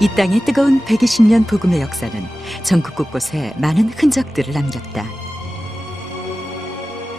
이 땅의 뜨거운 120년 복음의 역사는 전국 곳곳에 많은 흔적들을 남겼다.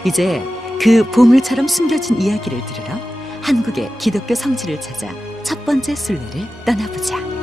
이제 그 보물처럼 숨겨진 이야기를 들으러 한국의 기독교 성지를 찾아 첫 번째 순례를 떠나보자.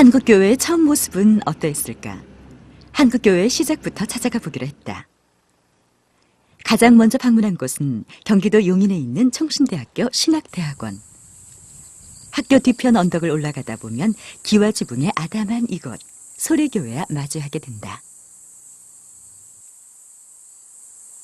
한국교회의 처음 모습은 어떠했을까? 한국교회의 시작부터 찾아가 보기로 했다. 가장 먼저 방문한 곳은 경기도 용인에 있는 총신대학교 신학대학원. 학교 뒤편 언덕을 올라가다 보면 기와 지붕의 아담한 이곳, 소래교회와 마주하게 된다.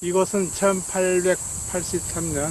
이곳은 1883년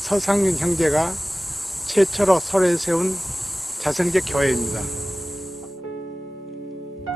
서상윤 형제가 최초로 설에 세운 자성제 교회입니다.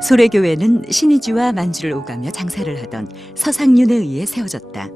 소래교회는 신의주와 만주를 오가며 장사를 하던 서상윤에 의해 세워졌다.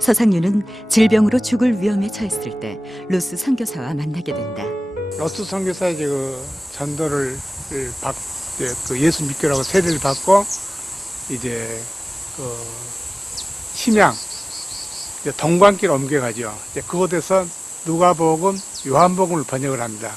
서상윤은 질병으로 죽을 위험에 처했을 때 로스 선교사와 만나게 된다. 로스 선교사의 그 전도를 받, 그 예수 믿기라고 세례를 받고 이제 그 심양 동관길 옮겨가죠. 이제 그곳에서 누가복음, 요한복음을 번역을 합니다.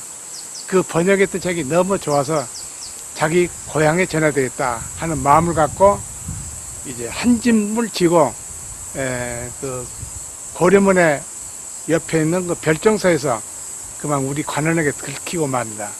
그 번역했던 책이 너무 좋아서 자기 고향에 전해되겠다 하는 마음을 갖고 이제 한 짐을 지고 에, 그 고려문에 옆에 있는 그 별정서에서 그만 우리 관원에게 들키고 맙니다.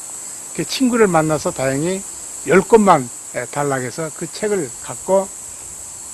그 친구를 만나서 다행히 열 권만 에, 달라해서 그 책을 갖고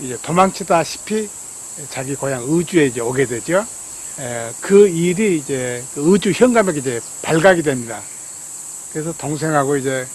이제 도망치다시피 자기 고향 의주에 이제 오게 되죠. 에, 그 일이 이제 그 의주 현감에게 이제 발각이 됩니다. 그래서 동생하고 이제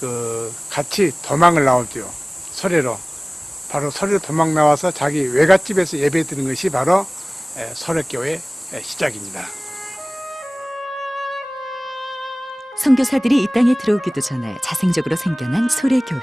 그 같이 도망을 나오죠. 설해로. 바로 설해로 도망 나와서 자기 외갓집에서 예배 드리는 것이 바로 에, 설해교회 시작입니다. 선교사들이 이 땅에 들어오기도 전에 자생적으로 생겨난 소래교회.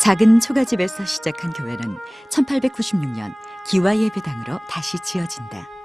작은 초가집에서 시작한 교회는 1896년 기와 예배당으로 다시 지어진다.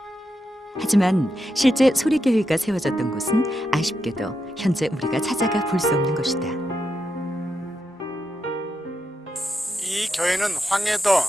하지만 실제 소래교회가 세워졌던 곳은 아쉽게도 현재 우리가 찾아가 볼 수 없는 것이다. 이 교회는 황해도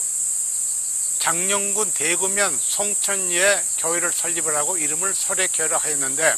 장령군 대구면 송천리에 교회를 설립을 하고 이름을 설해교회라고 했는데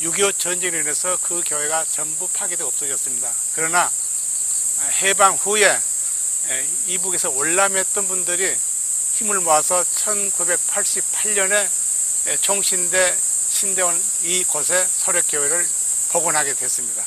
6.25 전쟁으로 인해서 그 교회가 전부 파괴되고 없어졌습니다. 그러나 해방 후에 이북에서 올람했던 분들이 힘을 모아서 1988년에 총신대 신대원 이곳에 설해교회를 복원하게 됐습니다.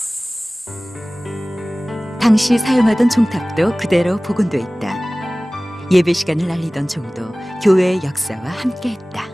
당시 사용하던 종탑도 그대로 복원돼 있다. 예배 시간을 알리던 종도 교회의 역사와 함께했다.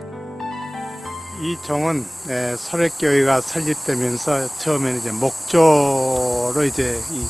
이 종은 에, 설해교회가 설립되면서 처음에는 이제 목조로 이제 이,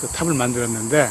그 탑을 만들었는데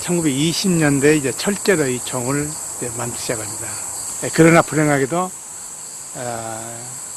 1920년대 이제 철제로 이 종을 이제 만들기 시작합니다. 에, 그러나 불행하게도 어,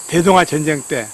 대동아 전쟁 때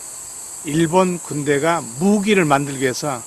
일본 군대가 무기를 만들기 위해서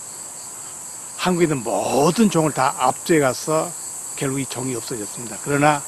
한국에 있는 모든 종을 다 압도해 가서 결국 이 종이 없어졌습니다. 그러나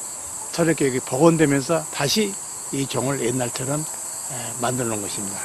철학교육이 복원되면서 다시 이 종을 옛날처럼 에, 만들어 놓은 것입니다.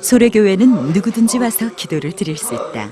소래교회는 누구든지 와서 기도를 드릴 수 있다.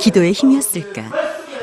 기도의 힘이었을까?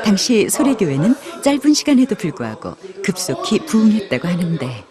당시 소래교회는 짧은 시간에도 불구하고 급속히 부흥했다고 하는데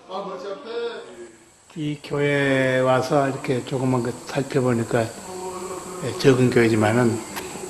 이 교회 와서 이렇게 조금만 그 살펴보니까 예, 적은 교회지만은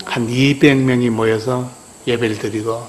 한 200명이 모여서 예배를 드리고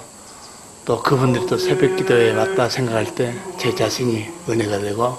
또 그분들이 또 새벽 기도에 왔다 생각할 때 제 자신이 은혜가 되고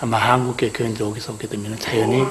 아마 한국계 교인들 오기서 오게 되면 자연히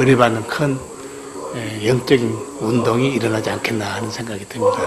은혜 받는 큰 예, 영적인 운동이 일어나지 않겠나 하는 생각이 듭니다.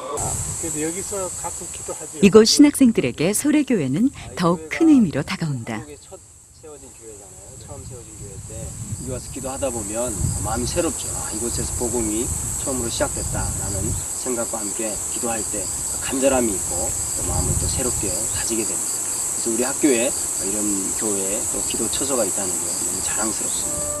이곳 신학생들에게 소래교회는 더욱 큰 의미로 다가온다. 한국에 첫 세워진 교회잖아요. 처음 세워진 교회 때 여기 와서 기도하다 보면 마음이 새롭죠. 아, 이곳에서 복음이 처음으로 시작됐다라는 생각과 함께 기도할 때그 간절함이 있고 또 마음을 또 새롭게 가지게 됩니다. 그래서 우리 학교에 이런 교회에 또 기도 처소가 있다는 게 너무 자랑스럽습니다.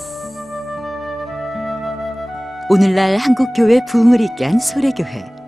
오늘날 한국 교회 부흥을 있게 한 소래교회.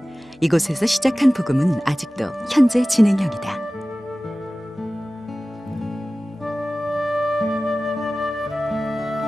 이곳에서 시작한 복음은 아직도 현재 진행형이다.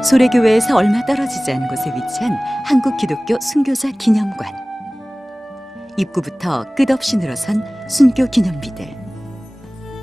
소래교회에서 얼마 떨어지지 않은 곳에 위치한 한국 기독교 순교자 기념관. 입구부터 끝없이 늘어선 순교 기념비들.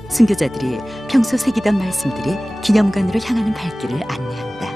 순교자들이 평소 새기던 말씀들이 기념관으로 향하는 발길을 안내한다.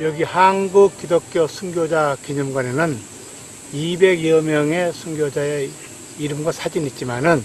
여기 한국 기독교 순교자 기념관에는 200여 명의 순교자의 이름과 사진이 있지만은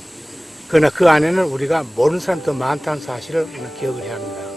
그러나 그 안에는 우리가 모르는 사람이 더 많다는 사실을 우리는 기억을 해야 합니다.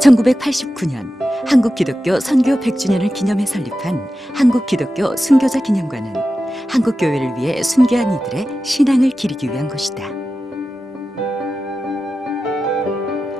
1989년 한국 기독교 선교 100주년을 기념해 설립한 한국 기독교 순교자 기념관은 한국 교회를 위해 순교한 이들의 신앙을 기리기 위한 곳이다.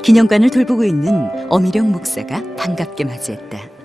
기념관을 돌보고 있는 어미령 목사가 반갑게 맞이했다.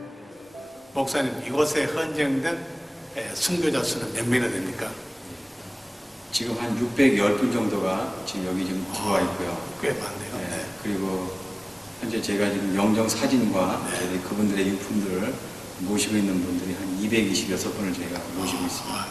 목사님, 이곳에 헌정된 순교자 수는 몇 명이나 됩니까? 지금 한 610분 정도가 지금 여기 지금 들어와 있고요. 꽤 많네요. 네, 그리고 현재 제가 지금 영정 사진과 저희 그분들의 유품들을 모시고 있는 분들이 한 226분을 저희가 모시고 있습니다.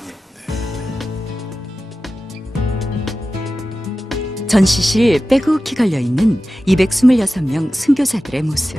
예. 전시실 빼곡히 걸려 있는 226명 순교자들의 모습.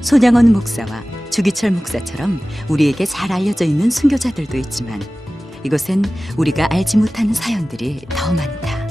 손양원 목사와 주기철 목사처럼 우리에게 잘 알려져 있는 순교자들도 있지만 이곳엔 우리가 알지 못하는 사연들이 더 많다.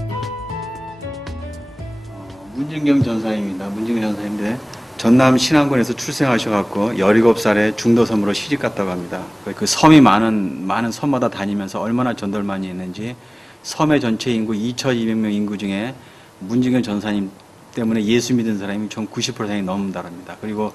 어, 문진경 전사입니다. 문진경 전사인데 전남 신안군에서 출생하셔갖고 17살에 중도섬으로 시집 갔다고 합니다. 그- 그 섬이 많은 많은 섬마다 다니면서 얼마나 전돌만이 있는지 섬의 전체 인구 2,200명 인구 중에 문진경 전사님 때문에 예수 믿은 사람이 총 90%이 넘는다랍니다. 그리고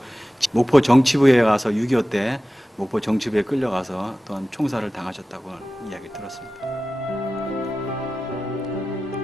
목포 정치부에 가서 6.25 때 목포 정치부에 끌려가서 또한 총살을 당하셨다고 이야기 들었습니다.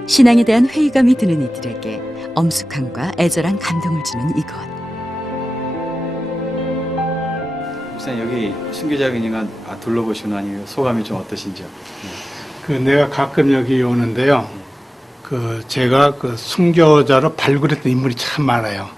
신앙에 대한 회의감이 드는 이들에게 엄숙함과 애절한 감동을 주는 이곳. 목사님 여기 순교자 기념관 아, 둘러보시고 나니 소감이 좀 어떠신지요? 그 내가 가끔 여기 오는데요. 그 제가 그 순교자로 발굴했던 인물이 참 많아요.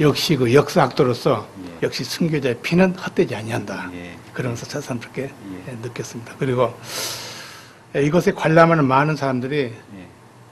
예. 역시 그 역사학도로서 예. 역시 순교자의 피는 헛되지 아니한다. 예. 그러면서 새삼스럽게 예. 느꼈습니다. 그리고 이곳에 관람하는 많은 사람들이 예.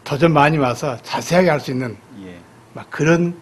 더좀 많이 와서 자세하게 알 수 있는 예. 막 그런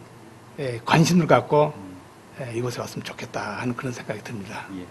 예, 관심을 갖고 음. 예, 이곳에 왔으면 좋겠다 하는 그런 생각이 듭니다. 예.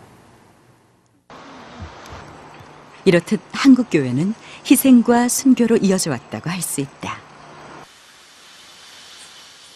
이렇듯 한국 교회는 희생과 순교로 이어져 왔다고 할 수 있다.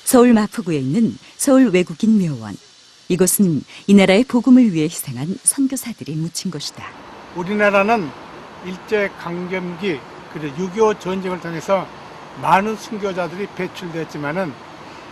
서울 마포구에 있는 서울 외국인 묘원. 이곳은 이 나라의 복음을 위해 희생한 선교사들이 묻힌 곳이다. 우리나라는 일제 강점기 그리고 6.25 전쟁을 통해서 많은 순교자들이 배출됐지만은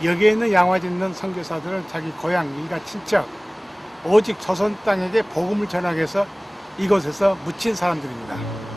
여기에 있는 양화진 있는 선교사들은 자기 고향, 일가, 친척 오직 조선 땅에게 복음을 전하기 위해서 이곳에서 묻힌 사람들입니다.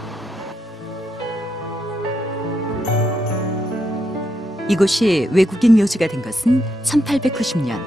이곳이 외국인 묘지가 된 것은 1890년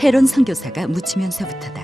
헤론 선교사가 묻히면서부터다.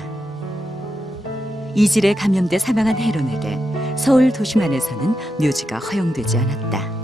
이질에 감염돼 사망한 헤론에게 서울 도심 안에서는 묘지가 허용되지 않았다.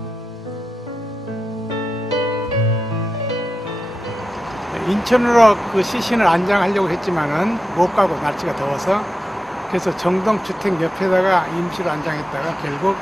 인천으로 그 시신을 안장하려고 했지만은 못 가고 날씨가 더워서 그래서 정동 주택 옆에다가 임시로 안장했다가 결국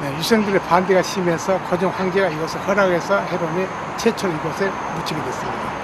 네, 유생들의 반대가 심해서 고종 황제가 이것을 허락해서 헤론이 최초로 이곳에 묻히게 됐습니다.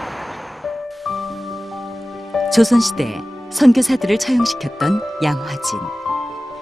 조선시대 선교사들을 처형시켰던 양화진.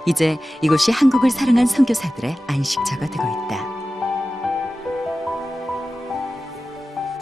이제 이곳이 한국을 사랑한 선교사들의 안식처가 되고 있다.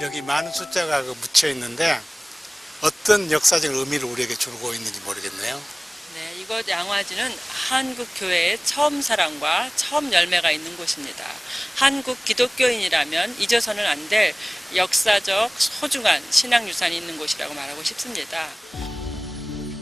여기 많은 숫자가 그 묻혀 있는데 어떤 역사적 의미를 우리에게 주고 있는지 모르겠네요. 네, 이곳 양화지는 한국 교회의 처음 사랑과 처음 열매가 있는 곳입니다. 한국 기독교인이라면 잊어서는 안 될 역사적 소중한 신앙 유산이 있는 곳이라고 말하고 싶습니다.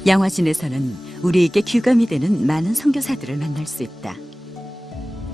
양화진에서는 우리에게 귀감이 되는 많은 선교사들을 만날 수 있다.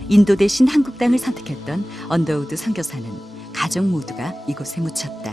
인도 대신 한국 땅을 선택했던 언더우드 선교사는 가족 모두가 이곳에 묻혔다.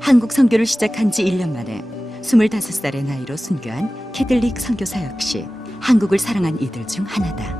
한국 선교를 시작한 지 1년 만에 25살의 나이로 순교한 캐들릭 선교사 역시 한국을 사랑한 이들 중 하나다.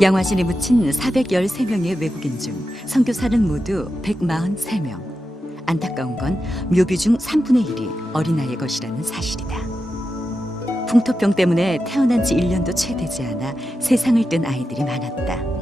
양화진에 묻힌 413명의 외국인 중 선교사는 모두 143명. 안타까운 건 묘비 중 3분의 1이 어린아이의 것이라는 사실이다. 풍토병 때문에 태어난 지 1년도 채 되지 않아 세상을 뜬 아이들이 많았다.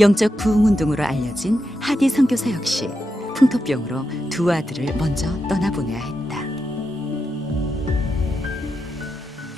영적 부흥 운동으로 알려진 하디 선교사 역시 풍토병으로 두 아들을 먼저 떠나보내야 했다.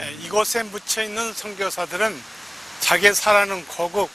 예, 이곳에 묻혀 있는 선교사들은 자기 살아는 고국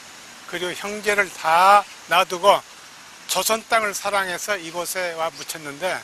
그리고 형제를 다 놔두고 조선 땅을 사랑해서 이곳에 와 묻혔는데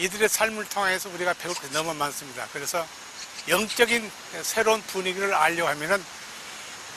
이들의 삶을 통해서 우리가 배울 것이 너무 많습니다. 그래서 영적인 새로운 분위기를 알려고 하면은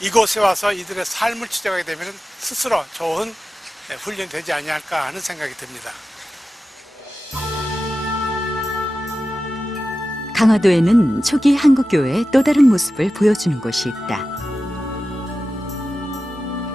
이곳에 와서 이들의 삶을 추적하게 되면 스스로 좋은 훈련이 되지 아니할까 하는 생각이 듭니다. 강화도에는 초기 한국 교회의 또 다른 모습을 보여주는 곳이 있다.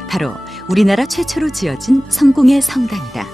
바로 우리나라 최초로 지어진 성공의 성당이다.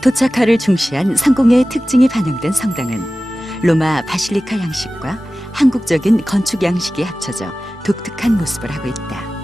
도착화를 중시한 성공의 특징이 반영된 성당은 로마 바실리카 양식과 한국적인 건축 양식이 합쳐져 독특한 모습을 하고 있다.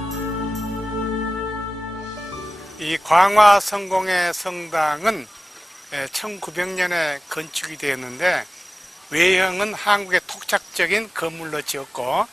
이 광화 성공의 성당은 1900년에 건축이 되었는데 외형은 한국의 토착적인 건물로 지었고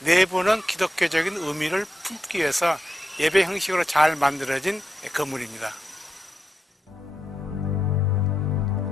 내부는 기독교적인 의미를 품기 위해서 예배 형식으로 잘 만들어진 건물입니다.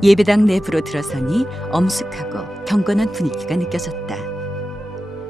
예배당 내부로 들어서니 엄숙하고 경건한 분위기가 느껴졌다.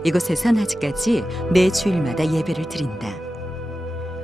이곳에선 아직까지 매 주일마다 예배를 드린다.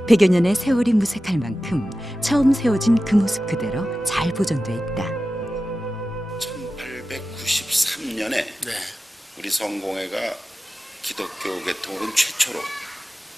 100여 년의 세월이 무색할 만큼 처음 세워진 그 모습 그대로 잘 보존돼 있다. 1893년에 우리 성공회가 기독교 계통으로는 최초로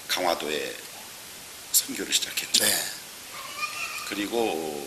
강화도에 선교를 시작했죠. 그리고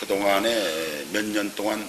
그동안에 몇 년 동안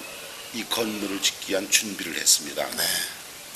이 건물을 짓기 위한 준비를 했습니다.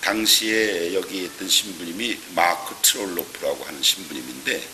당시에 여기 있던 신부님이 마크 트롤로프라고 하는 신부님인데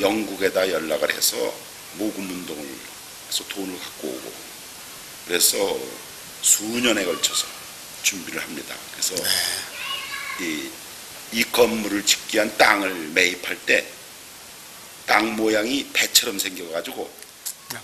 영국에다 연락을 해서 모금 운동을 해서 돈을 갖고 오고 그래서 수년에 걸쳐서 준비를 합니다. 그래서 이, 이 건물을 짓기 위한 땅을 매입할 때 땅 모양이 배처럼 생겨가지고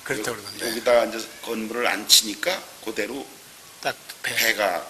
그렇다고 여- 그러던데. 여기다가 이제 건물을 안 치니까 그대로 딱 배. 배가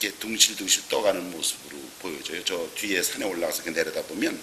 이렇게 둥실둥실 떠가는 모습으로 보여져요. 저 뒤에 산에 올라가서 내려다 보면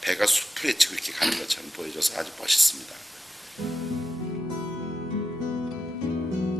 배가 숲을 헤치고 이렇게 가는 것처럼 보여져서 아주 멋있습니다.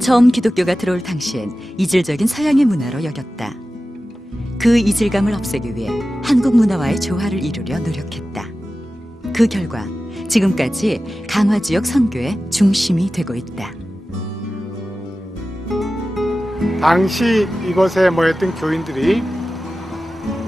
처음 기독교가 들어올 당시엔 이질적인 서양의 문화로 여겼다. 그 이질감을 없애기 위해 한국 문화와의 조화를 이루려 노력했다. 그 결과 지금까지 강화 지역 선교의 중심이 되고 있다. 당시 이곳에 모였던 교인들이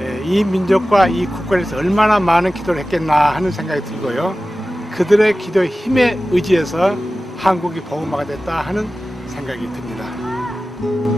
예, 이 민족과 이 국가를 위해서 얼마나 많은 기도를 했겠나 하는 생각이 들고요. 그들의 기도의 힘에 의지해서 한국이 복음화가 됐다 하는 생각이 듭니다.